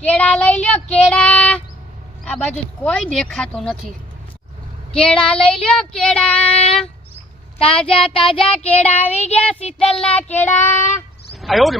કેળા લઈ લ્યો કેળા. આ બાજુ કોઈ દેખાતું નથી. કેળા લઈ લ્યો કેળા. તાજા તાજા કેળા આવી ગયા શીતલના કેળા. આયો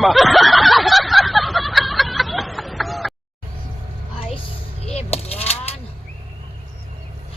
એ ભગવાન.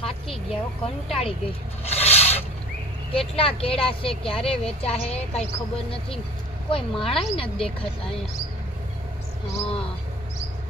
થાકી ગયો કંટાળી ગઈ. કેટલા કેળા છે ક્યારે વેચા હે કઈ ખબર નથી. કોઈ માણા નથી દેખાતા અહીંયા. હા.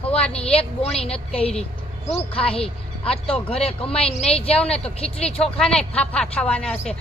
સવારની એક બોણી નથી કરી. શું ખાહી? આજ તો ઘરે કમાઈ નહીં જાવ ને તો ખીચડી ચોખાને ફાફા થવાના હશે.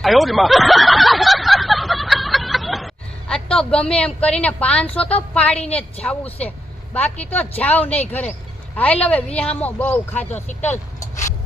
આજ તો ગમે એમ કરીને પાંચસો તો પાડીને જ જવું છે. બાકી તો જાવ નહીં ઘરે. હાઈ લવે વિહામો બહુ ખાધો શીતલ.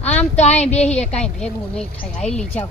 આમ તો અહીં બેહીએ કાંઈ ભેગું નહીં થાય. હાઈલી જાવ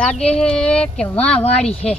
લાગે હે કે વાં વાળી હે.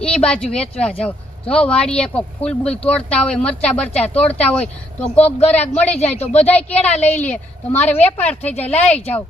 એ બાજુ વેચવા જાવ જો વાડીએ કોક ફૂલ બૂલ તોડતા હોય મરચા બરચા તોડતા હોય તો કોક ગરાક મળી જાય તો બધાય કેળા લઈ લે. તો મારે વેપાર થઈ જાય લઈ જાવ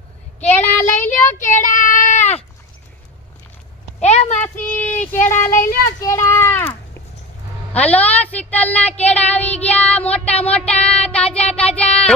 કેળા લઈ લ્યો કેળા! એ માસી કેળા લઈ લ્યો કેળા! હલો શીતલ ના કેળા આવી ગયા મોટા મોટા તાજા તાજા.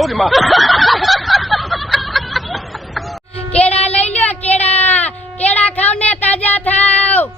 કેળા લઈ લ્યો કેળા. કેળા ખાવ ને તાજા થાવ.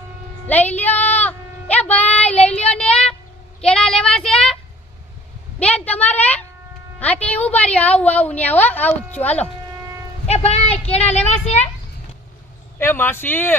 લઈ લ્યો. એ ભાઈ લઈ લ્યો ને. કેળા લેવા છે. બેન તમારે હા તે ઊભા રહ્યો. આવું આવું ને આવો. આવું જ છું. હાલો. એ ભાઈ કેળા લેવા છે? એ માસી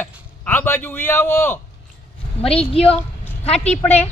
આ બાજુ ઈ આવો. મરી ગયો. ફાટી પડે.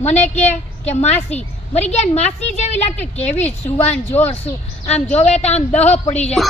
મને કે કે માસી મરી ગયા ને માસી જેવી લાગતી કેવી સુવાન જોર શું. આમ જોવે તો આમ દહ પડી જાય.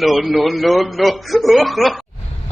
નો નો નો no!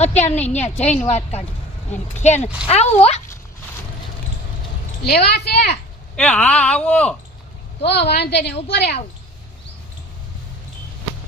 અત્યાર નહીં ત્યાં જઈને વાત કાઢ. ખેન આવું. હો લેવા છે એ હા આવો. તો વાંધો નહીં ઉપર આવું.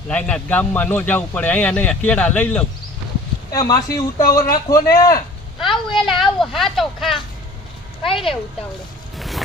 લાઈના ગામમાં ન જવું પડે અહીંયા ને અહીંયા કેળા લઈ લઉં. એ માસી ઉતાવળ રાખો ને. આવું એલા આવું હા તો ખા. કઈ રે ઉતાવળ?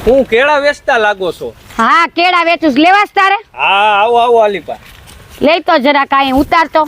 હું કેળા વેચતા લાગો છો? હા કેળા વેચું લેવાસ તારે? હા આવો આવો અલીપા લઈ તો જરા કાંઈ ઉતારતો.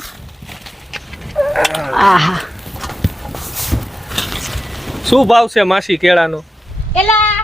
આહા. શું ભાવ છે માસી કેળાનો? એલા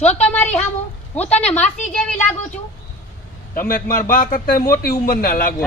જો તો મારી હામું હું તને માસી જેવી લાગુ છું. તમે તમાર મારા બા કરતા મોટી ઉંમરના લાગો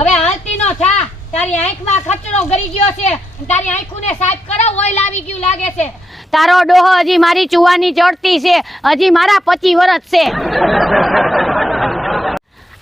હવે હાલતી નો થા. તારી આંખમાં ખચરો ગરી ગયો છે અને તારી આંખોને સાફ કરો ઓઇલ આવી ગયું લાગે છે. તારો ડોહો હજી મારી ચુવાની ચડતી છે. હજી મારા પચી વરસ છે.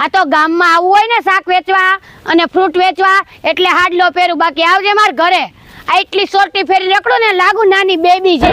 આ તો ગામમાં આવવું હોય ને શાક વેચવા અને ફ્રૂટ વેચવા એટલે હાડલો પહેરું. બાકી આવજે માર ઘરે. આ સોટી ફેરી રખડું ને લાગુ નાની બેબી છે.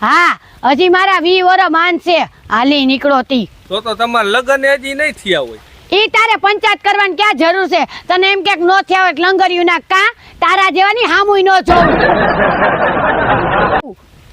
હા? હજી મારા વી વર માન છે હાલી નીકળો તી. તો તો તમાર લગન હજી નહીં થયા હોય. ઈ તારે પંચાયત કરવાની ક્યાં જરૂર છે? તને એમ કે નો થયા હોય લંગરિયું ના કા? તારા જેવાની હામુય નો જો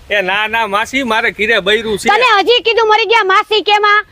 એ ના ના માસી મારે ઘીરે બૈરું છે. તને હજી કીધું મરી ગયા માસી કેમાં?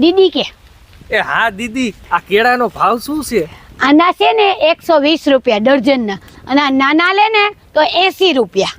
દીદી કે. એ હા દીદી આ કેળાનો ભાવ શું છે? આના છે ને એકસો વીસ રૂપિયા ડર્જન ના અને આ નાના લે ને તો એસી રૂપિયા.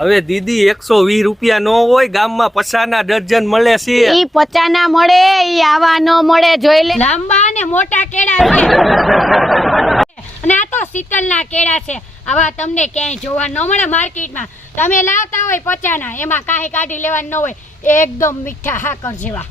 હવે દીદી એકસો વીસ રૂપિયા નો હોય ગામમાં પસાના ડર્જન મળે છે. ઈ પચાના મળે ઈ આવા ન મળે જોઈ લે. લાંબા ને મોટા કેળા છે. અને આ તો શીતલના કેળા છે. આવા તમને ક્યાંય જોવા ન મળે માર્કેટમાં. તમે લાવતા હોય પચાના એમાં કાંઈ કાઢી લેવાનું ન હોય. એકદમ મીઠા હાકર જેવા.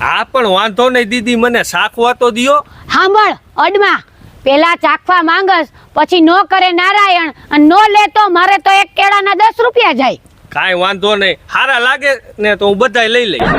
હા પણ વાંધો નહીં દીદી મને શાકવા તો દિયો. સાંભળ અડમા. પેલા ચાખવા માંગસ પછી નો કરે નારાયણ અને નો લે તો મારે તો એક કેળાના દસ રૂપિયા જાય. કાંઈ વાંધો નહીં. હારા લાગે ને તો હું બધાય લઈ લઈશ.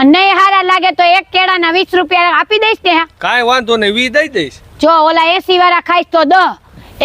અને નહીં હારા લાગે તો એક કેળાના વીસ રૂપિયા આપી દઈશ ને કાંઈ વાંધો નહીં વી દઈ દઈશ. જો ઓલા એસી વાળા ખાઈશ તો દ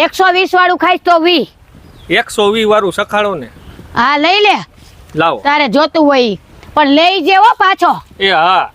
એકસો વીસ વાળું ખાઈશ તો વી. એકસો વી વાળું સખાડો ને. હા લઈ લે. લાવો. તારે જોતું હોય. પણ લઈ જેવો પાછો. એ હા.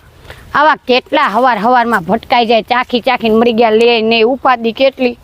આવા કેટલા હવાર હવારમાં ભટકાઈ જાય ચાખી ચાખીને મરી ગયા લે ને ઉપાધિ કેટલી?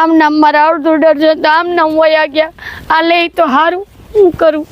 આમ નામ મારા અડધું ડરજન તો આમ નામ વયા ગયા. આ લે તો સારું હું કરું?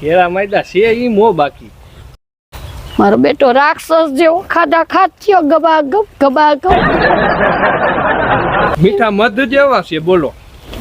કેળા માયદા છે ઈ મો બાકી. મારો બેટો રાક્ષસ જેવો ખાધા ખાત થયો ગબા ગબ ગબા ગબ. મીઠા મધ જેવા છે બોલો.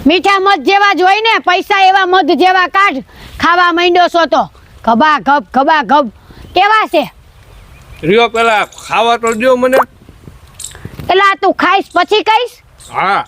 મીઠા મધ જેવા જ હોય ને પૈસા એવા મધ જેવા કાઢ ખાવા માંડ્યો છો તો. ગબા ગબ ગબા ગબ. કેવા છે? રહ્યો પેલા ખાવા તો દો મને. પેલા તું ખાઈશ પછી કહીશ? હા.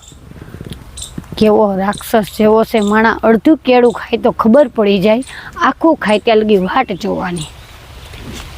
કેવો રાક્ષસ જેવો છે માણા અડધું કેળું ખાય તો ખબર પડી જાય. આખું ખાય ત્યાં લગી વાટ જોવાની.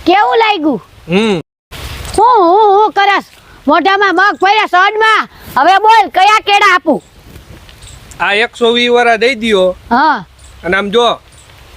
કેવું લાગ્યું? હમ. હું હું હું કરસ મોઢામાં મગ ફર્યા સડમાં હવે બોલ કયા કેળા આપું? આ એકસો વીસ વાળા દઈ દ્યો. હા. અને આમ જો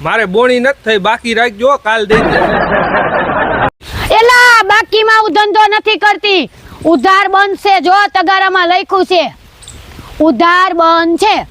મારે બોણી નથી થઈ બાકી રાખજો કાલ દઈ દે એલા બાકીમાં હું ધંધો નથી કરતી. ઉધાર બંધ છે જો તગારામાં લખ્યું છે. ઉધાર બંધ છે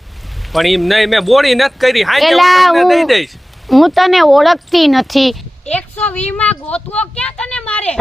પણ એમ નહીં મેં બોડી નથી કરી હા હું દઈ દઈશ. હું તને ઓળખતી નથી. એકસો વીસમાં ગોતવો ક્યાં તને મારે?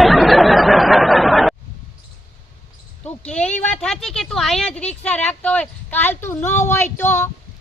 તું કેવી વાત હતી કે તું અહીંયા જ રિક્ષા રાખતો હોય? કાલ તું ન હોય તો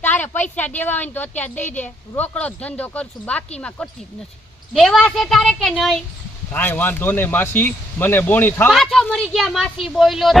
તારે પૈસા દેવા હોય ને તો અત્યારે દઈ દે. રોકડો ધંધો કરશું બાકીમાં કરતી જ નથી. દેવાશે તારે કે નહીં? કાંઈ વાંધો નહીં માસી. મને બોણી થાવ. પાછો મરી ગયા માસી બોયલો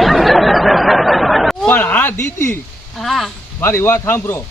પણ હા દીદી. હા. મારી વાત સાંભળો.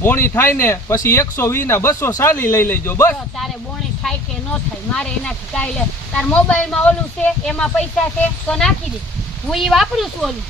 બોણી થાય ને પછી એકસો વી ના બસો સાલી લઈ લેજો બસ. તારે બોણી થાય કે ન થાય મારે એનાથી કાઈ લે. તાર મોબાઈલમાં ઓલું છે એમાં પૈસા છે તો નાખી દે. હું ઈ વાપરું છું ઓલું.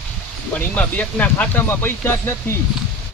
પણ એમાં બેંક ના ખાતામાં પૈસા જ નથી.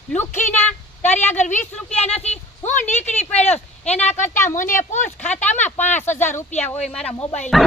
લુખીના તારી આગળ વીસ રૂપિયા નથી. હું નીકળી પડ્યો. એના કરતા મને પૂછ ખાતામાં પાંચ હજાર રૂપિયા હોય મારા મોબાઈલ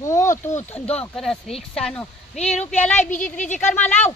હું તું ધંધો કરસ રિક્ષાનો. વીસ રૂપિયા લાય બીજી ત્રીજી કરમાં લાવ.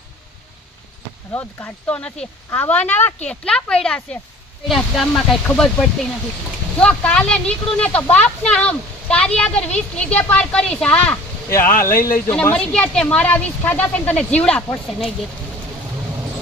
રોજ કાઢતો નથી. આવા નવા કેટલા પડ્યા છે? પડ્યા ગામમાં કઈ ખબર પડતી નથી. જો કાલે નીકળું ને તો બાપ ના આમ તારી આગળ વીસ લીધે પાર કરીશ હા. એ હા લઈ લઈ અને મરી ગયા તે મારા વીસ ખાધા છે ને તને જીવડા પડશે નહીં દે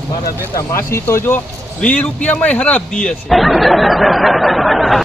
મારા બેટા માસી તો જો વીસ રૂપિયામાં હરાબ દીએ છે.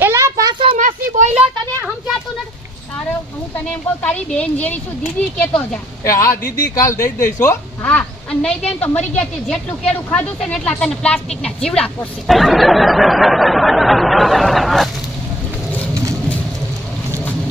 એલા પાછો માસી બોલ્યો તને સમજાતું નથી. તારે હું તને એમ કહું તારી બેન જેવી છું દીદી કેતો જા. એ હા દીદી કાલ દઈ દઈશ હો. હા અને નહીં બેન તો મરી ગયા તે જેટલું કેળું ખાધું છે ને એટલા તને પ્લાસ્ટિકના જીવડા પડશે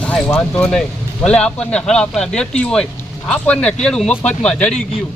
કાંઈ વાંધો નહીં. ભલે આપણને હળાપા દેતી હોય આપણને કેળું મફતમાં જડી ગયું.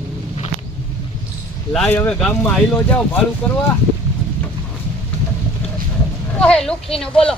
લાય હવે ગામમાં આઈલો જાવ ભાડું કરવા. ઓહે લુખીનો બોલો.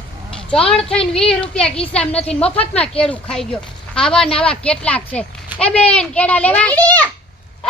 જણ થઈને વીસ રૂપિયા ગીસામ નથી મફતમાં કેળું ખાઈ ગયો. આવા નાવા આવા કેટલાક છે. એ બેન કેળા લેવા.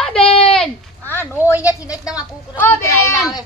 એ બેન. આ નો અહીંયાથી નથી તમારા કુકરો ઓ બેન. આવે.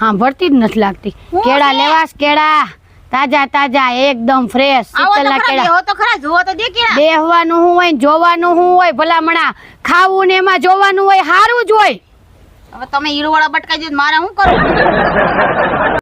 હા ભરતી જ નથી લાગતી. કેળા લેવાસ કેળા. તાજા તાજા એકદમ ફ્રેશ શીતળના કેળા બેહો તો ખરા જોવો તો દે કેળા. બેહવાનું હું હોય જોવાનું હું હોય ભલામણા. ખાવું ને એમાં જોવાનું હોય સારું જ હોય. હવે તમે હીરોવાળા બટકાઈ દો તો મારે શું કરું?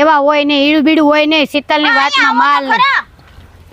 એવા હોય ને ઈડું બીડું હોય ને શીતલની વાતમાં માલ.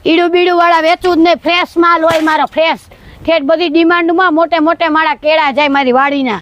ઈડું બીડું વાળા વેચવું જ નહીં ફ્રેશ માલ હોય મારો ફ્રેશ ઠેઠ બધી ડિમાન્ડમાં મોટે મોટે મારા કેળા જાય મારી વાડીના.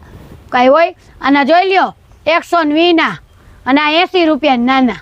કઈ હોય? અને જોઈ લ્યો એકસો ને વીના. અને આ એસી રૂપિયા નાના.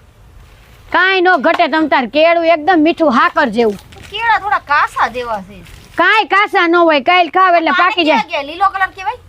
કાંઈ નો ઘટે તમ તાર કેળું એકદમ મીઠું હાકર જેવું. કેળા થોડા કાસા જેવા છે. કાંઈ કાસા ન હોય કાલ ખાવ એટલે પાકી જાય. લીલો કલર કેવાય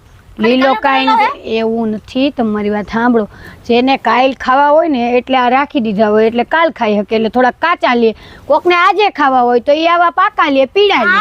લીલો કાંઈ એવું નથી તમારી વાત સાંભળો. જેને કાયલ ખાવા હોય ને એટલે આ રાખી દીધા હોય એટલે કાલ ખાઈ શકે એટલે થોડા કાચા લે. કોકને આજે ખાવા હોય તો એ આવા પાકા લે પીડા લે.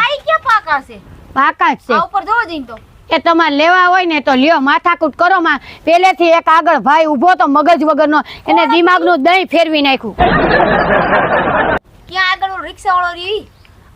પાકા છે? પાકા જ છે. ઉપર જોવો જઈને તો. એ તમારે લેવા હોય ને તો લ્યો માથાકૂટ કરો માં. પેલેથી એક આગળ ભાઈ ઊભો તો મગજ વગરનો એને દિમાગનું દહીં ફેરવી નાખ્યું. ક્યાં આગળ રિક્ષા વાળો રહી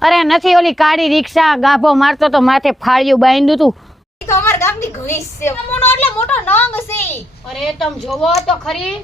અરે નથી ઓલી કાળી રિક્ષા ગાભો મારતો તો માથે ફાળ્યું બાંધ્યું તું. તો અમારા ગામની ઘણી છે મોટો એટલે મોટો નંગ છે અરે તમે જોવો તો ખરી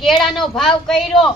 કેળાનો ભાવ કર્યો.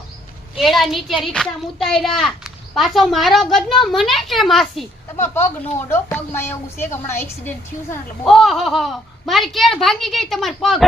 કેળા નીચે રિક્ષા મુતાયરા પાછો મારો ગદનો મને કે માસી. તમારો પગ નો ઓડો પગમાં એવું છે કે હમણાં એક્સિડન્ટ થયું છે એટલે બહુ ઓહો મારી કેળ ભાંગી ગઈ તમાર પગ.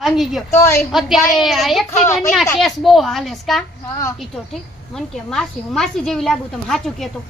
ભાંગી ગયો. તો અત્યારે એક્સિડન્ટ ના કેસ બહુ હાલે છે કા? હા. ઈ તો ઠીક. મન કે માસી હું માસી જેવી લાગુ તમે સાચું કેતો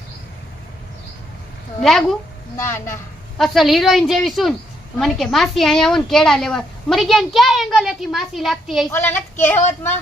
લાગુ? ના ના. અસલ હિરોઈન જેવી શું મને કે માસી અહીંયા આવો ને કેળા લેવા. મરી ગયા ને ક્યાં એંગલ એથી માસી લાગતી ઓલા નથી કહેવતમાં?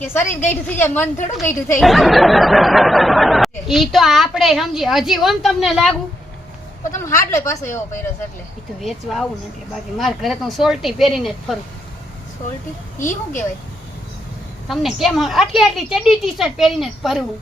કે શરીર ગઈઠું થઈ જાય મન થોડું ગઈઠું થઈ ઈ તો આપણે સમજી હજી ઓમ તમને લાગુ? પણ તમે હાડલો પાછો એવો પહેરો છે એટલે. ઈ તો વેચવા આવું ને એટલે બાકી માર ઘરે તો સોલ્ટી પહેરીને જ ફરું. સોલ્ટી? ઈ શું કહેવાય? તમને કેમ આટલી આટલી ચડી ટી શર્ટ પહેરીને જ ફરવું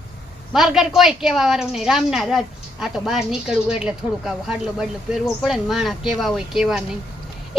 માર ઘર કોઈ કેવા વાળું નહીં રામના રાજ. આ તો બહાર નીકળવું એટલે થોડુંક આવું હાડલો બાડલો પહેરવો પડે ને માણા કેવા હોય કેવા નહીં.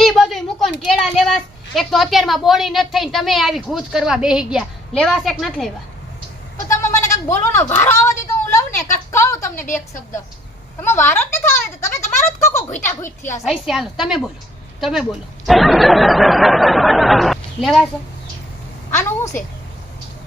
એ બધું મૂકો ને કેળા લેવાસ એક તો અત્યારમાં બોણી નથી થઈને તમે આવી ઘૂસ કરવા બેહી ગયા. લેવા છે કે નથી લેવા. તો તમે મને કાંઈક બોલો ને વારો આવે તો હું લઉં ને કાંઈક કહું તમને બે શબ્દ. તમે વારો જ નથી આવે તમે તમારો જ કોકો ઘૂંટા ઘૂંટ થયા છે. હૈસે હાલો તમે બોલો તમે બોલો. લેવા છો? આનું શું છે?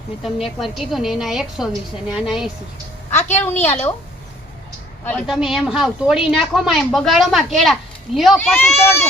મેં તમને એકવાર કીધું ને એના એકસો વીસ અને આના એસી. આ કેળું નહીં આલે તમે એમ હાવ તોડી નાખો માં એમ બગાડો માં કેળા. લ્યો પછી તોડ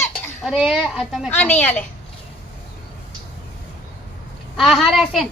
અરે આ તમે આ નહીં હાલે આ હારા છે ને?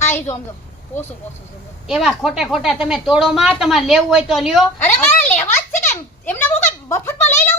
આ જો. આમ પોસું પોસું એવા ખોટા ખોટા તમે તોડો માં તમારે લેવું હોય તો લ્યો. અરે મારે લેવા જ છે કેમ? એમને હું કઈ મફતમાં લઈ લઉં?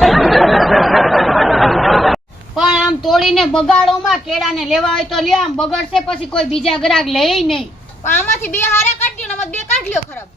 પણ આમ તોડીને બગાડો માં કેળા ને લેવા હોય તો લ્યો આમ બગડશે પછી કોઈ બીજા ગ્રાહક લે નહીં. પણ આમાંથી બે હારા કાઢી ને બે કાઢ લ્યો ખરાબ.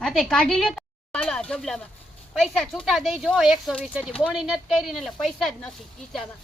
હા તે કાઢી લ્યો. હાલો આ જબલામાં. પૈસા છૂટા દેજો એકસો વીસ હજી બોણી નથી કરી ને એટલે પૈસા જ નથી ખીચામાં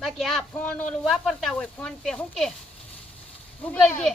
બાકી આ ફોન ઓલું વાપરતા હોય ફોન પે શું કે? ગૂગલ પે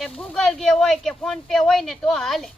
એ ગૂગલ પે હોય કે ફોન પે હોય ને તો હાલે.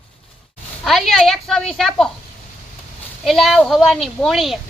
હાલ્યો એકસો વીસ આપો. એટલે આવ હવાની બોણી એક.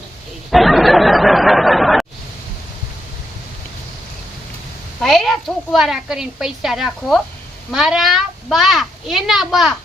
ભાઈરા થૂકવારા કરીને પૈસા રાખો. મારા બા એના બા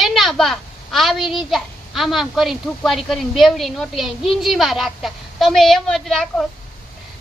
એના બા આવી રીતે આમ આમ કરીને થૂકવારી કરીને બેવડી નોટી અહીં ગીંજીમાં રાખતા. તમે એમ જ રાખો.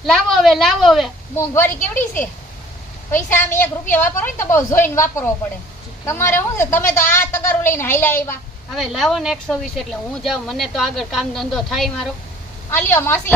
લાવો હવે લાવો હવે. મોંઘવારી કેવડી છે? પૈસા આમ એક રૂપિયા વાપરવો હોય ને તો બહુ જોઈને વાપરવો પડે. તમારે શું છે? તમે તો આ તગારું લઈને હાઈલા આવ્યા. હવે લાવો ને એકસો વીસ એટલે હું જાઉં. મને તો આગળ કામ ધંધો થાય મારો. આ લ્યો માસી.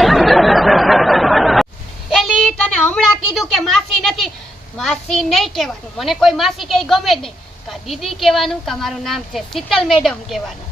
એલી તને હમણાં કીધું કે માસી નથી. માસી નહીં કહેવાનું. મને કોઈ માસી કઈ ગમે જ નહીં. કા દીદી કહેવાનું કા મારું નામ છે શીતલ મેડમ કહેવાનું.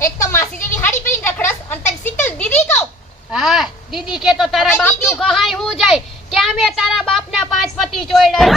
એક તો માસી જેવી હાડી પહેરીને રખડસ અને તને શીતલ દીદી કહું. હા દીદી કે તો તારા બાપનું કહાય હું જાય? ક્યાં મેં તારા બાપ ના પાંચ પતિ જોડ્યા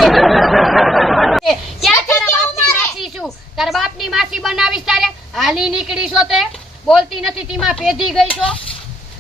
છે ક્યાં તારા બાપની માસી છું? તારા બાપની માસી બનાવીશ તારે? હાલી નીકળી છો તે. બોલતી નથી તીમાં પેધી ગઈ છો?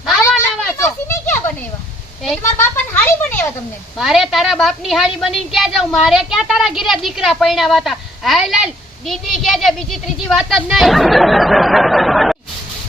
આવા નવા છો? માસી ને ક્યાં બનાવ્યા? તમારા બાપાને હાડી બનાવ્યા તમને? મારે તારા બાપની હાડી બનીને ક્યાં જાઉં? મારે ક્યાં તારા ઘીરે દીકરા પૈણાવા હતા હાય લાલ દીદી કે છે બીજી ત્રીજી વાત જ નહીં.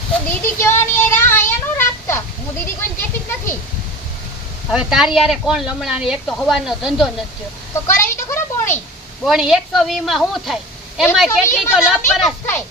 તો દીદી કહેવાની એ રા અહીંયા નો દીદી કોઈને કહેતી જ નથી. હવે તારી યારે કોણ લમણાની? એક તો હવાનો ધંધો નથી થયો. તો કરાવી તો ખરા બોણી. બોણી એકસો વીસમાં શું થાય? એમાં કેટલી તો લપ કરસ. થાય.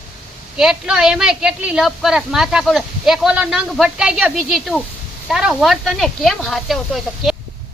કેટલો એમાંય કેટલી લપ કરસ? માથા પર એક ઓલો નંગ ભટકાઈ ગયો બીજી તું. તારો વર તને કેમ હાથે હોય તો કે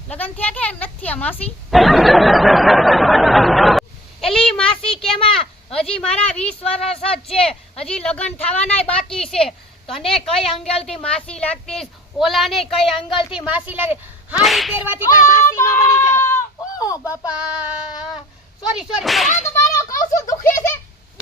લગન થયા કે નથી થયા માસી? એલી માસી કેમાં? હજી મારા વીસ વર્ષ જ છે. હજી લગ્ન થવાનાય બાકી છે. તને કઈ અંગલથી માસી લાગતી ઓલાને કઈ અંગલથી માસી લાગે? હારી પહેરવાથી કઈ માસી ન બની જાય. ઓ બાપા. સોરી સોરી આ મારો કહું છું દુખે છે.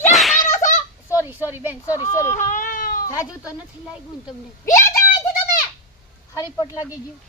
યા મારો છો? સોરી સોરી બેન સોરી સોરી સાજુ તો નથી લાગ્યું તમને. બે જાય છે તમે. હારી પટ લાગી ગયું.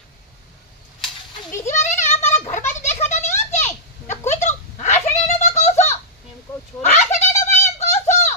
બીજી વાર એને આ મારા ઘર બાજુ દેખાતો નહીં ક્યાંય. તો કૂતરું હાથ અડાડો માં કહું છું. એમ કહું છોરી હાથ અડાડો માં એમ કહું છું.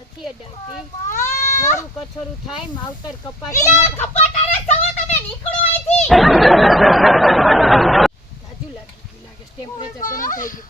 નથી અડાડતી. છોરું કછોરું થાય માવતર કપાટ ઈલા કપાટારે સવો તમે નીકળો અહીંથી. તાજુ લાગી ગયું લાગે ટેમ્પરેચર ગરમ થઈ ગયું.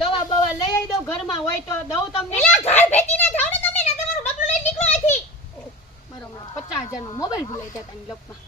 દવા બવા લઈ આવી દઉં ઘરમાં હોય તો દઉં તમને. ઈલા ઘર ભેટી ના જાવ ને તમે ને તમારું ડબલું લઈને નીકળો અહીંથી. મારો હમણાં પચાસ હજાર નો મોબાઈલ ભૂલાઈ જતા ની લપમાં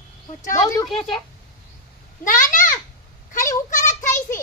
બહુ દુખે છે? ના ના ખાલી ઉકાર જ થાય છે.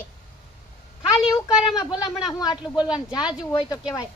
ખાલી ઉકારામાં ભલામણા હું આટલું બોલવાનું જાજુ હોય તો કહેવાય.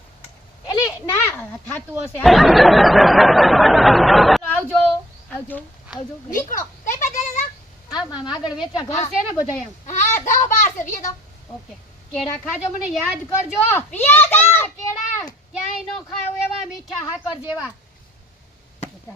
એટલે ના થાતું હશે. આવજો આવજો આવજો. નીકળો. કઈ બાજુ ના આમ આમ આગળ વેચવા ઘર છે ને બધા એમ. હા દો બાર છે વિયે દો ઓકે. કેળા ખાજો મને યાદ કરજો. વિયે દો કેળા ક્યાંય નો ખાવ એવા મીઠા હાકર જેવા. મીઠા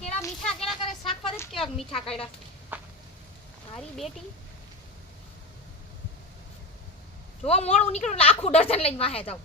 કેળા મીઠા કેળા કરે શાકભાજી જ કેવા મીઠા કેડા મારી બેટી. જો મોડું નીકળ્યું લાખું આખું ડઝન લઈને વાહે જાવ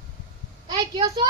કાંઈ કયો છો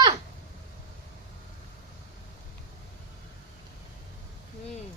હમ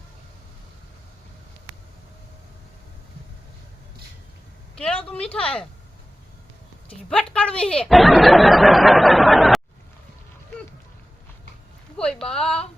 કેળા તો મીઠા હે જીભટ કડવી હે ઓય બા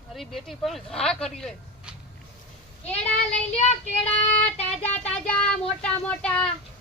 મારી બેટી પણ ઘા કરી રે કેળા લઈ લ્યો કેળા તાજા તાજા મોટા મોટા